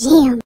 Jam.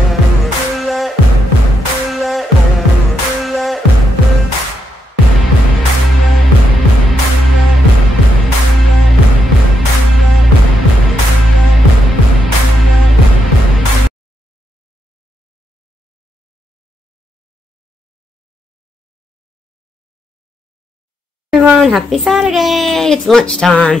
everyone, happy Saturday! It's lunchtime.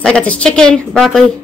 So I got this chicken, broccoli,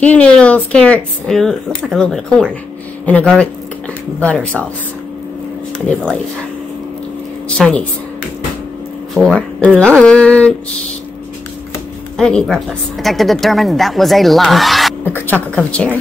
few noodles, carrots, and it looks like a little bit of corn, and a garlic butter sauce. I do believe. It's Chinese. For lunch. I didn't eat breakfast. Detective determined that was a lie. A chocolate covered cherry.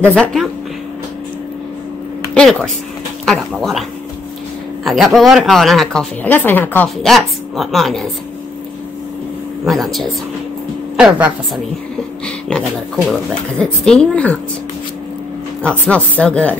Does that count? And of course, I got my water. I got my water. Oh, and I had coffee. I guess I had coffee. That's what mine is. My lunch is. Or breakfast, I mean. now I gotta let it cool a little bit because it's steaming hot. Oh, it smells so good.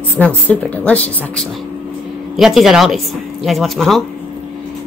It smells super delicious, actually. You got these at Aldi's. You guys watch my haul?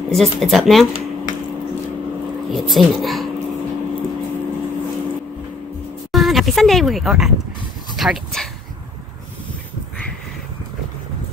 Is this, it's up now? You'd seen it. On, happy Sunday. We are at Target.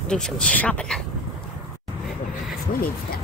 Do some shopping. We need steps.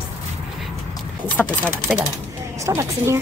Stop at Starbucks. They got a Starbucks in here.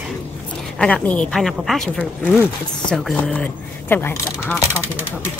I got me pineapple passion fruit. Mmm, it's so good. I think I'm gonna have some hot coffee or something.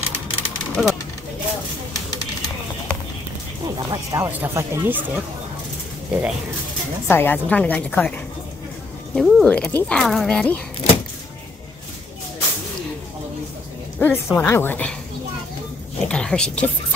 We're going. They ain't got much dollar stuff like they used to, do they? Sorry guys, I'm trying to guide the cart. Ooh, look at these out already. Ooh, this is the one I want. They got a Hershey Kisses.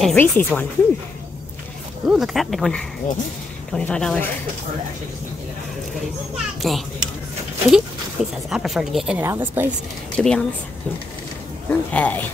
And Reese's one. Hmm. Ooh, look at that big one. $25. Hey. he says, I prefer to get in and out of this place, to be honest. Okay.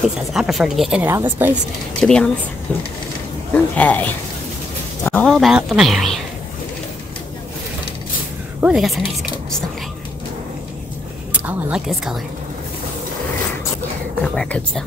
he says, I prefer to get in and out of this place, to be honest. Okay. It's all about the Mary. Ooh, they got some nice coats, don't they? Oh, I like this color. I don't wear coats, though.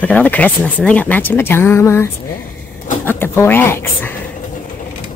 Look at all the Christmas, and they got matching pajamas. Up to 4X.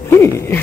Hmm.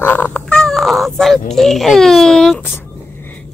Oh, so cute.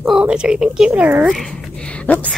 Oh, those are even cuter. Oops.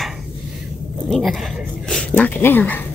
Need to knock it down.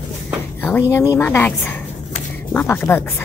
Oh, you know me my bags. My pocketbooks.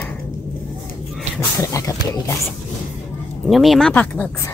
Let's put it back up here, you guys. You know me and my pocketbooks.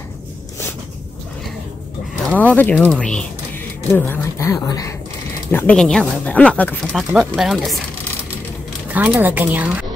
All the jewelry. Ooh, I like that one. Not big and yellow, but I'm not looking for a pocketbook, but I'm just kind of looking, y'all.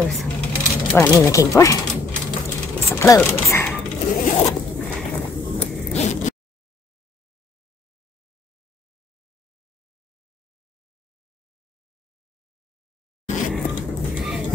Clothes. That's what I mean looking for. Some clothes.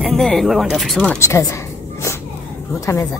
And then we're going to go for some lunch because what time is it?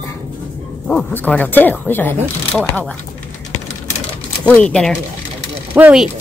Oh, it's quarter to two. We should have four. Oh well. We'll eat dinner. We'll eat.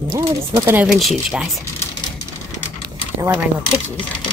Now we're just looking over in shoes, guys. I why wearing little pictures.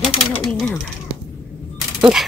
We definitely don't need them. Okay.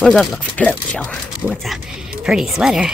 We're gonna look for clothes, y'all. What's a pretty sweater?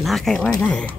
Locker, where's that?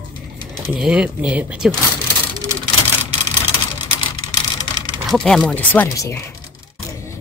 Nope, nope, too hot. I hope they have more of the sweaters here.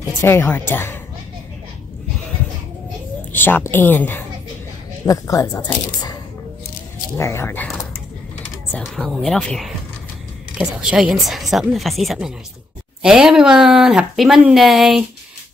It's very hard to shop and look at clothes, I'll tell you. It's very hard. So I won't get off here. Guess I'll show you something if I see something interesting. Hey everyone, happy Monday.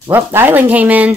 Well, the island came in.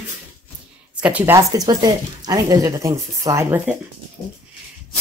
It's got two baskets with it. I think those are the things that slide with it.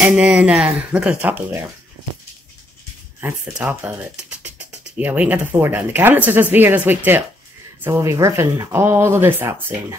And then, uh, look at the top of there. That's the top of it. Yeah, we ain't got the floor done. The cabinets are supposed to be here this week too. So we'll be ripping all of this out soon.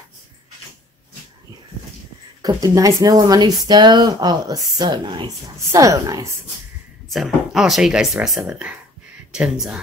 Cooked a nice meal on my new stove. Oh, it was so nice. So nice. So, I'll show you guys the rest of it. Tim's, uh,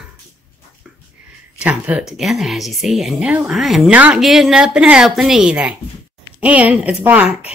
trying to put it together, as you see. And no, I am not getting up and helping either. And it's black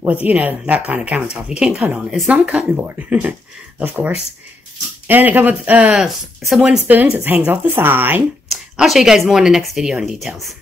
with, you know, that kind of countertop. You can't cut on it. It's not a cutting board, of course. And it comes with uh, some wooden spoons. It hangs off the side. I'll show you guys more in the next video in details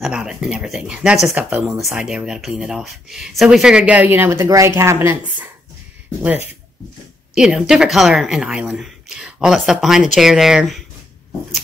about it and everything. That's just got foam on the side there. We got to clean it off. So we figured go, you know, with the gray cabinets with, you know, different color and island. All that stuff behind the chair there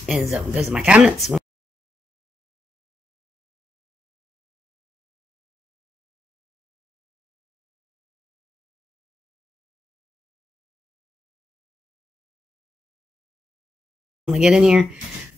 is uh, goes in my cabinets. When we get in here,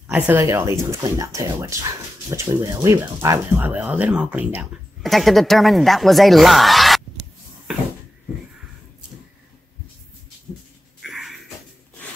I still gotta get all these ones cleaned out too, which which we will. We will. I will. I will. I'll get them all cleaned out. Detective determined that was a lie.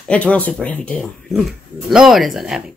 It's real super heavy too. Lord, is it heavy.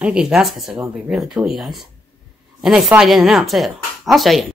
I think these baskets are going to be really cool, you guys. And they slide in and out too. I'll show you.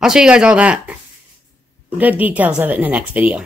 I'll show you guys all that. Good details of it in the next video.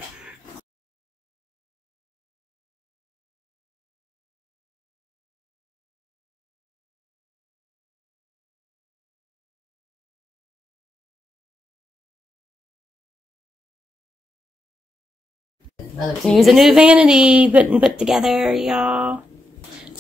Here's a new vanity put, put together, y'all.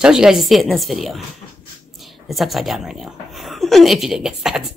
Told you guys to see it in this video. It's upside down right now. if you didn't guess that.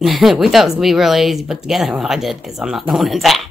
we thought it was going to be really easy to put together. Well, I did because I'm not the one in that.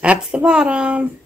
That's the bottom.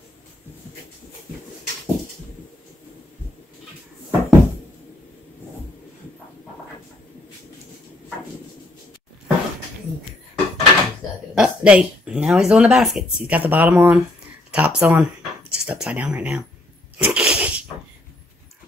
Now he's doing the baskets. He's got the bottom on, top's on. It's just upside down right now.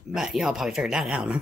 but y'all probably figured that out, huh?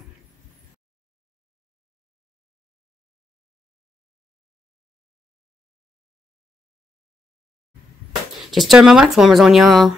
Just turned my wax warmers on, y'all.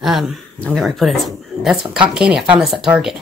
Um, I'm ready to put in some, that's some cotton candy. I found this at Target.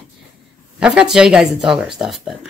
I forgot to show you guys the other stuff, but,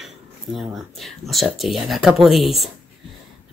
know, uh, I'll show it to you. I got a couple of these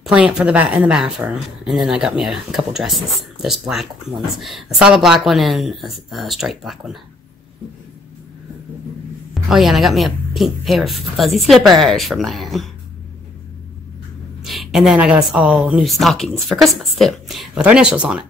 plant for the bat in the bathroom, and then I got me a couple dresses. There's black ones, a solid black one and a, a straight black one. Oh yeah, and I got me a pink pair of fuzzy slippers from there. And then I got us all new stockings for Christmas too, with our initials on it,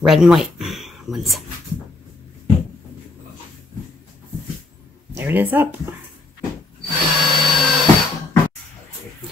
red and white ones. There it is up.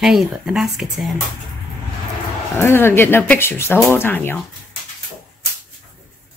Hey, put the baskets in. I didn't get no pictures the whole time, y'all.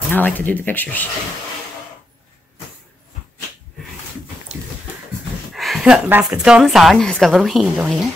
I like to do the pictures. Got the baskets go on the side. It's got a little handle here.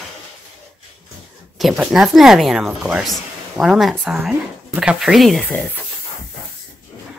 Can't put nothing heavy in them, of course. One on that side. Look how pretty this is.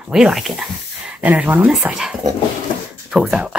We like it. Then there's one on this side. Pulls out.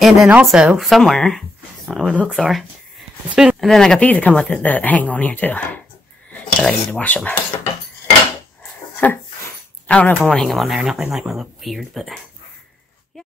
And then also, somewhere, I don't know where the hooks are, spoon. And then I got these that come with it that hang on here too. But I need to wash them. Huh. I don't know if I want to hang them on there. Not they might look weird, but yeah.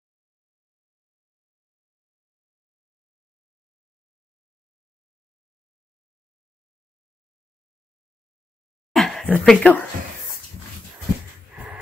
That's pretty cool.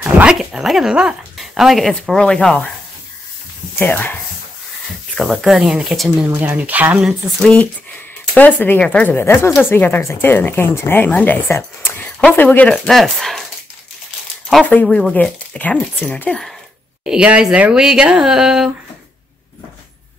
I like it. I like it a lot. I like it. It's really tall, too. It's gonna look good here in the kitchen. And we got our new cabinets this week supposed to be here Thursday, but this was supposed to be here Thursday too, and it came today, Monday. So hopefully we'll get this. Uh, hopefully we will get the cabinet sooner too. Hey guys, there we go.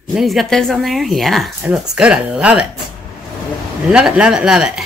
And then he's got this on there. Yeah, it looks good. I love it. Love it, love it, love it.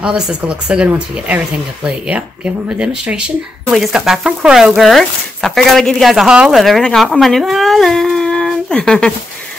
All this is going to look so good once we get everything complete. Yep, give them a demonstration. We just got back from Kroger, so I figured I'd give you guys a haul of everything on my new island.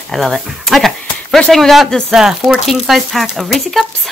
I love it. Okay, First thing we got this uh, 14 size pack of Reese cups.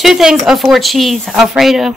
Two things of four cheese Alfredo.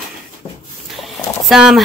Some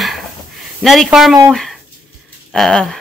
nutty caramel uh,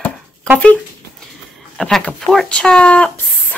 coffee. A pack of pork chops.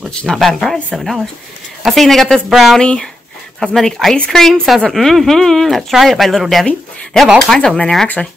Which is not bad in price, $7. I seen they got this brownie cosmic ice cream. So I was like, mm-hmm, let's try it by Little Debbie. They have all kinds of them in there, actually.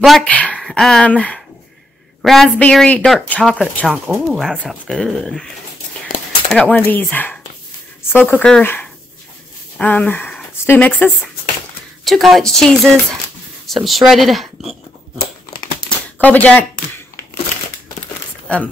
Black um, raspberry dark chocolate chunk. Oh, that sounds good. I got one of these slow cooker um, stew mixes, two cottage cheeses, some shredded Colby Jack, um,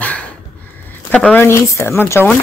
pepperonis to munch on,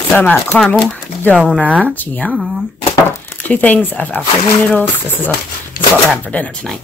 some uh, caramel donuts, yum, two things of Alfredo noodles. This is, a, this is what we're having for dinner tonight.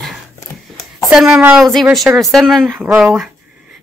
Cinnamon roll, zero sugar cinnamon roll,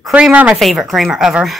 creamer, my favorite creamer ever.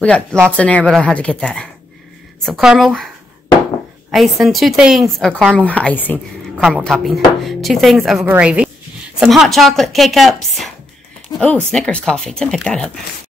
We got lots in there, but I had to get that. Some caramel icing, two things, or caramel icing, caramel topping, two things of gravy, some hot chocolate K-Cups. Oh, Snickers coffee. Tim pick that up.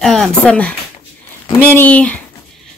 Um, some mini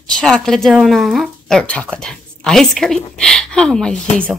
chocolate donut, or chocolate ice cream. Oh my jeez.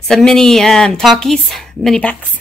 Some mini um, Takis, mini packs.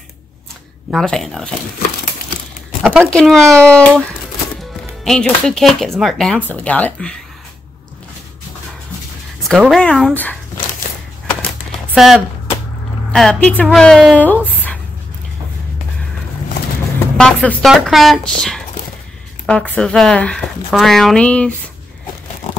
Not a fan, not a fan. A pumpkin roll. Angel food cake is marked down, so we got it. Let's go around. Some uh, pizza rolls. Box of Star Crunch. Box of uh, brownies.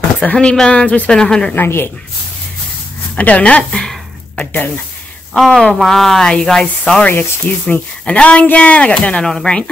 Box of honey buns. We spent 198. A donut. A donut. Oh my, you guys, sorry, excuse me. An onion. I got donut on the brain.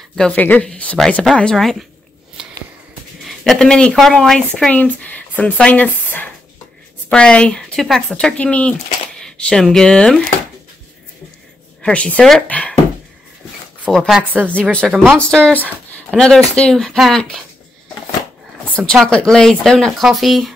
Go figure. Surprise, surprise, right? Got the mini caramel ice creams, some sinus spray, two packs of turkey meat, some gum, Hershey syrup, four packs of Zebra sugar monsters, another stew pack, some chocolate glazed donut coffee,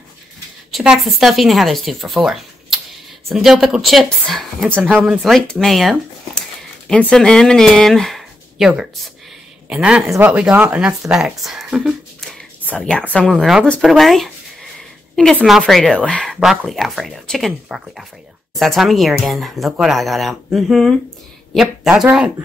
two packs of stuffing. They have those two for four. Some dill pickle chips and some Hellmann's Light mayo and some M&M yogurts. And that is what we got, and that's the bags. So yeah, so I'm going to let all this put away and get some Alfredo. Broccoli Alfredo. Chicken broccoli Alfredo. It's that time of year again. Look what I got out. Mm-hmm. Yep, that's right.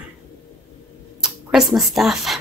Christmas stuff.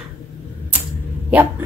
Yep.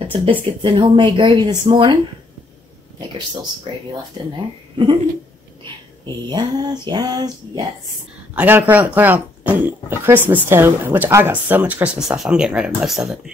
Got some biscuits and homemade gravy this morning. I think there's still some gravy left in there. yes, yes, yes. I got to clear out a Christmas tote, which I got so much Christmas stuff. I'm getting rid of most of it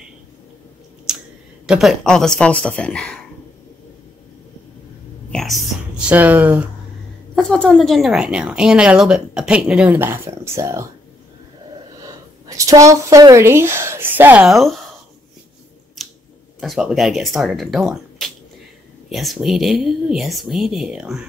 to put all this fall stuff in. Yes. So that's what's on the agenda right now. And I got a little bit of painting to do in the bathroom. So it's 12.30. So that's what we got to get started and doing. Yes, we do. Yes, we do.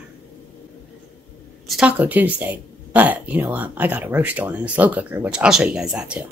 It's Taco Tuesday. But, you know what? I got a roast on in the slow cooker, which I'll show you guys that too.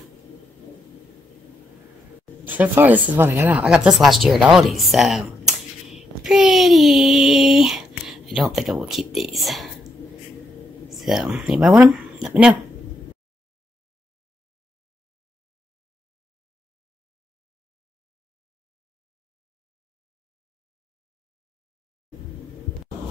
So far, this is what I got out. I got this last year at Aldi, so pretty. I don't think I will keep these. So, anybody want them? Let me know.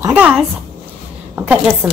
Hi guys. I'm cutting this some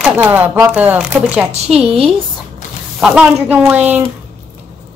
cutting a block of Jack cheese. Got laundry going.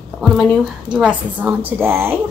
Got one of my new dresses on today.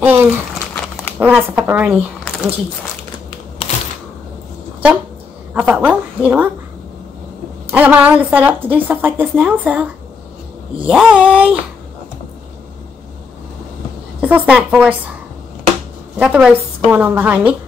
And have some pepperoni and cheese. So, I thought, well, you know what? I got my island set up to do stuff like this now, so yay! Just a little snack for us. I got the roasts going on behind me.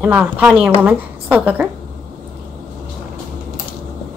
And my Pioneer Woman slow cooker.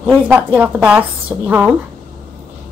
He's about to get off the bus. She'll be home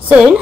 soon.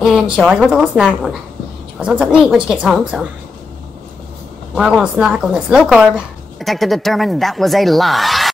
And she always wants a little snack. She always wants something to eat when she gets home, so we're going to snack on this low carb Detective determined that was a lie.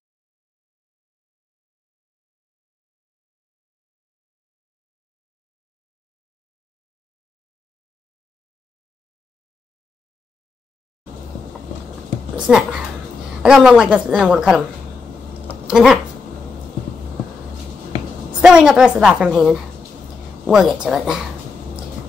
Snap. I got them long like this, but then I'm going to cut them in half. Still ain't got the rest of the bathroom painted. We'll get to it.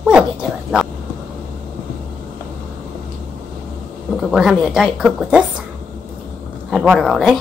We'll get to it. No. Okay, we're having a diet coke with this. Had water all day.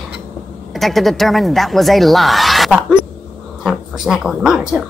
Detective determined that was a lie. I thought, hmm, time for snack on tomorrow too.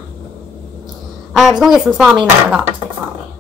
I was gonna get some salami and I forgot to get salami.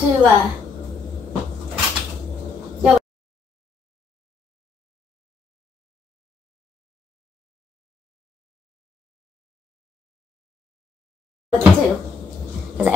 to uh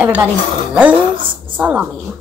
everybody loves salami.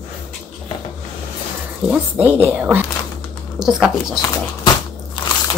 Yes, they do. I just got these yesterday.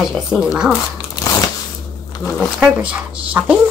As you guys seen in my haul. I went to Kroger's shopping.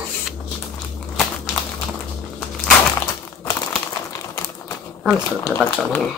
Oh, I'm just gonna put a bunch on here.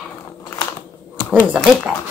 This is a big bag.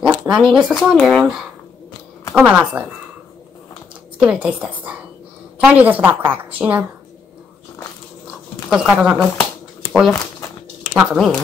Nope, now I need to switch laundry around. Oh, my last load. Let's give it a taste test. Try and do this without crackers, you know? Those crackers aren't good for you. Not for me.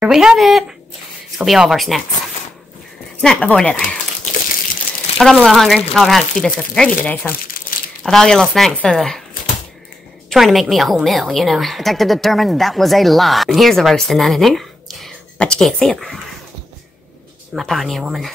Here we have it. It's gonna be all of our snacks. Snack before dinner. But I'm a little hungry. I've had a few biscuits and gravy today, so I thought I'd get a little snack instead of trying to make me a whole meal, you know. Detective determined that was a lie. And here's the roasting that in there. But you can't see it. My pioneer woman.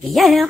Yeah.